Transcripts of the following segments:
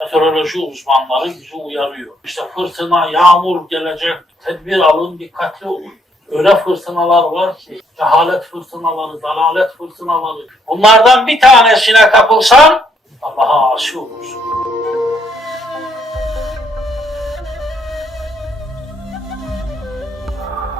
Meteoroloji uzmanları bizi uyarıyor. İşte fırtına, yağmur gelecek, tedbir alın, dikkatli olun. Öyle fırtınalar var ki, cehalet fırtınaları, dalalet fırtınaları. Bunlardan bir tanesine kapılsan Allah'a aşık olursun.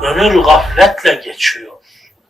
Ömür gafletle geçiyor.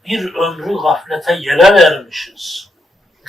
Bir ömrü gaflete yere vermişiz.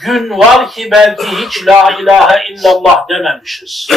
Gün var ki belki hiç la ilahe illallah dememişiz.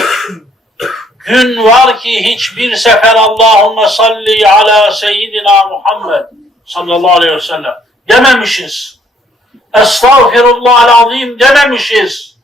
Gün var ki hiçbir sefer Allahümme salli ala seyyidina Muhammed sallallahu aleyhi ve sellem dememişiz. Estağfirullah azim dememişiz.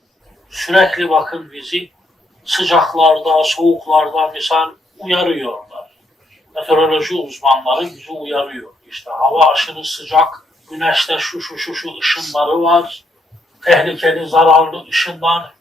Sürekli bakın bizi sıcaklarda, soğuklarda misal uyarıyorlar. Meteoroloji uzmanları bizi uyarıyor. İşte hava aşırı sıcak, güneşte şu şu şu şu ışınları var, tehlikeli zararlı ışınlar,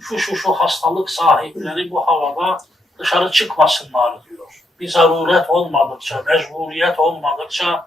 şu şu şu hastalık sahipleri bu havada dışarı çıkmasınlar diyor. Bir zaruret olmadıkça, mecburiyet olmadıkça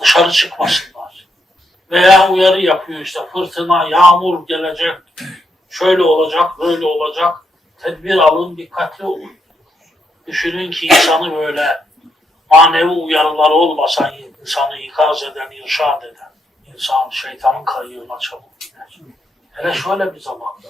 dışarı çıkmasınlar. Veya uyarı yapıyor işte fırtına, yağmur gelecek, şöyle olacak, böyle olacak. Tedbir alın, dikkatli olun. Düşünün ki insanı böyle manevi uyarılar olmasa insanı ikaz eden, irşad eden, insan şeytanın kayığına çabuk. Hele şöyle bir zamanda.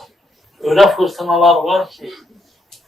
Öyle fırtınalar var ki,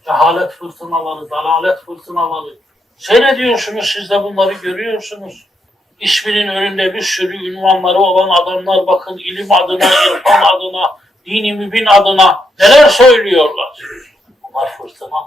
cehalet fırtınaları, dalalet fırtınaları. Seyrediyorsunuz, siz de bunları görüyorsunuz. İsminin önünde bir sürü ünvanları olan adamlar bakın ilim adına, irfan adına, dini mübin adına neler söylüyorlar. Bunlar fırtına.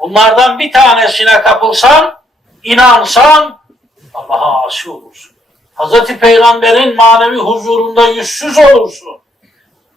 Bunlardan bir tanesine kapılsan, inansan Allah'a aşık olursun. Hazreti Peygamber'in manevi huzurunda yüzsüz olursun.